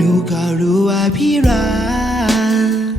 นูก็รู้ว่าพี่รัก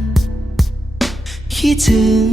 คิดถึง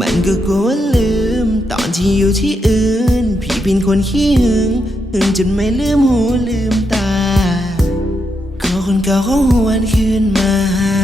มันก็กลัวลืม ตอนที่อยู่ที่อื่น พี่เป็นคนขี้หึงหึงจนไม่ลืมหูลืมตาก็คนเก่าเขาหวนคืนมาหา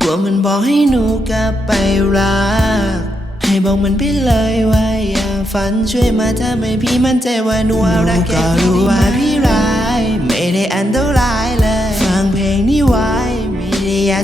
กลัวมันบอกให้หนูกลับไปรัก ให้บอกมันไปเลยว่าอย่าฝันช่วยมาถ้าไม่พี่มั่นใจว่าหนูรักแกก็รู้ว่าพี่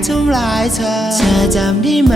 ทำร้ายเธอ เธอจำได้ไหม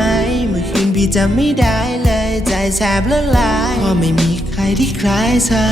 เมื่อคืนพี่จำไม่ได้เลย ใจแสบเละลายเพราะไม่มีใครที่คล้ายเธอ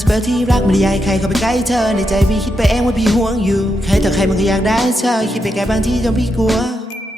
สเปลที่รักไม่ได้อยากใครเข้าไปใกล้เธอ ในใจพี่คิดไปเองว่าพี่ห่วงอยู่ ใครต่อใครมันก็อยากได้เธอ คิดไปไกลบางที่จนพี่กลัว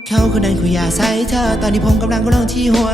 เขาคนนั้นเขาอยากใส่เธอ ตอนนี้ผมกำลังก็ลองที่หัว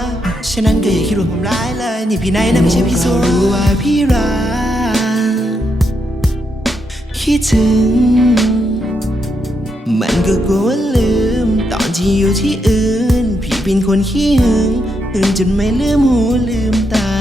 ฉะนั้นก็อย่าคิดว่าผมร้ายเลย นี่พี่ไหนนะไม่ใช่พี่สัวรู้ว่าพี่รักคิดถึง มันก็กลัวเลืมต อนที่อยู่ที่อื่น พี่เป็นคนขี้หึงหึงจนไม่ลืมหูลืมตา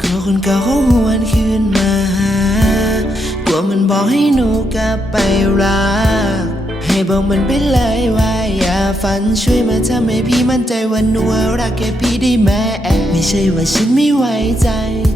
ก็คนเก่าเขาหวนคืนมาหากลัวมันบอกให้หนูกลับไปรัก ให้บอกมันไปเลยว่าอย่าฝันช่วยมาทำให้พี่มั่นใจว่าหนูรักแค่พี่ได้ไหมไม่ใช่ว่าฉันไม่ไว้ใจ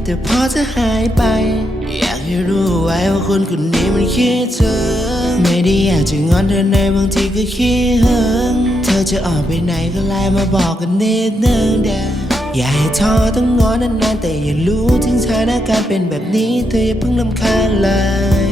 แต่พอจะหายไป อยากให้รู้ไว้ว่าคนคนนี้มันคิดถึง ไม่ได้อยากจะงอนเธอในบางทีก็ขี้หึงเธอจะออกไปไหนก็ไลน์มาบอกกันนิดนึงเด้ออย่าให้ท้อต้องงอนนานๆแต่อย่ารู้ถึงสถานการณ์เป็นแบบนี้เธออย่าเพิ่งลำคาญเลย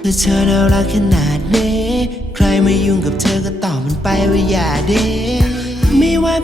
เธอเธอน่ารักขนาดนี้ ใครมายุ่งกับเธอก็ตอบมันไปว่าอย่าเด้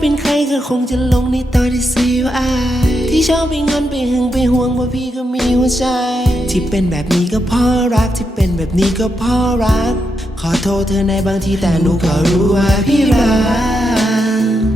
เป็นใครก็คงจะลงในตอนที่ซีว่าอายที่ชอบไปงอนไปหึงไปห่วงว่าพี่ก็มีหัวใจ ที่เป็นแบบนี้ก็เพราะรักที่เป็นแบบนี้ก็เพราะรัก ขอโทษเธอในบางทีแต่หนูก็รู้ว่าพี่รัก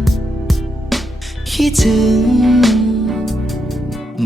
คิดถึง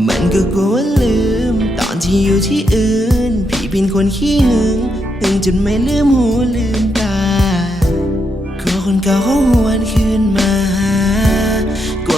มันก็กลัวลืม ตอนที่อยู่ที่อื่น พี่เป็นคนขี้หึงหึงจนไม่ลืมหูลืมตาก็คนเก่าเขาหวนคืนมา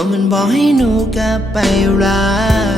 หากมันบอกให้หนูกลับไปรั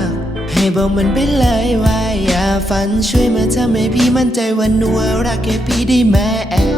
ก ให้บอกมันไปเลยว่าอย่าฝันช่วยมาทำให้พี่มั่นใจว่าหนูรักแค่พี่ได้ไหม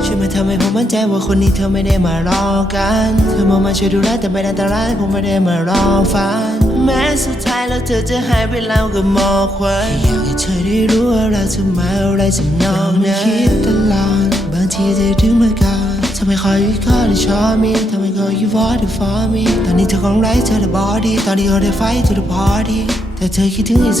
ช่วยมาทำให้ผมมั่นใจว่าคนนี้เธอไม่ได้มารอกันเธอมามาช่วยดูแลแต่ไม่ได้อันตรายผมไม่ได้มารอฟันแม้สุดท้ายแล้วเธอจะหายไปแล้วก็มองควันอยากให้เธอได้รู้ว่าเราจะมาอะไรจะนองนะคิดตลอดบางทีเธอถึงมาก่อนทำไมคอยคอย ที่ชอบมีทำไมก็อยู่ want to for me ตอนนี้เธอของไร้เธอ the body ตอนนี้เราได้ fight to the party แต่เธอคิดถึง is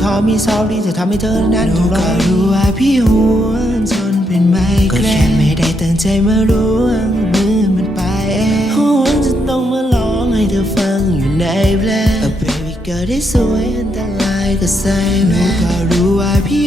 call me sorry จะทำให้เธอนั้นถูกก็รู้ว่าพี่ห่วงจนเป็นไม่ก็แค่ไม่ได้ตั้งใจมารู้ว่ามือมันไปเองห่วงจนต้องมาร้องให้เธอฟังอยู่ในเพลง A baby girl ที่สวยอันตรายก็ใส่แม่ก็รู้ว่าพี่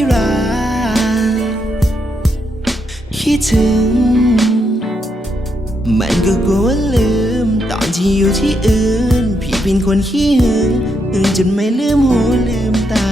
มันก็กลัวลืม ตอนที่อยู่ที่อื่น พี่เป็นคนขี้หึงหึงจนไม่ลืมหูลืมตา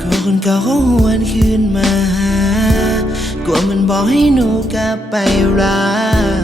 ก็คนเก่าเขาหวนคืนมาหากลัวมันบอกให้หนูกลับไปรัก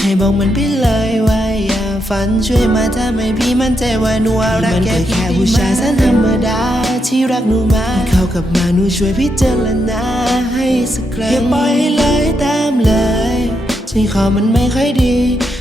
ให้บอกมันไปเลยว่าอย่าฝันช่วยมาถ้าไม่พี่มั่นใจว่าหนูรักแค่แค่ผู้ชายสันธรรมดาที่รักหนูมาเข้ากับมาหนูช่วยพิจารณาให้สักครั้งอย่าปล่อยให้เลยตามเลย ใจคอมันไม่ค่อยดี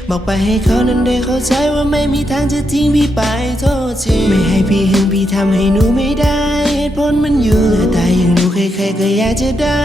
บอกไปให้เขานั้นได้เข้าใจว่าไม่มีทางจะทิ้งพี่ไปโทษทีไม่ให้พี่หึงพี่ทำให้หนูไม่ได้เหตุผลมันอยู่เหลือแต่อย่างหนูใครๆก็อยากจะได้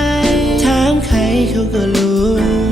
ถามใครเขาก็รู้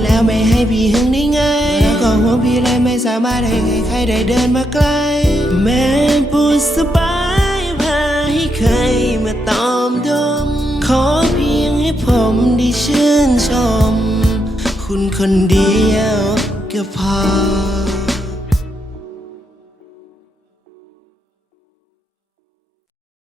แล้วไม่ให้พี่หึงได้ไงแล้วก็ห่วงพี่เลยไม่สามารถให้ใครๆได้เดินมาใกล้แม้ปวดสบายพาให้ใครมาตอมดม ขอเพียงให้ผมได้ชื่นชม คนเดียวก็พอ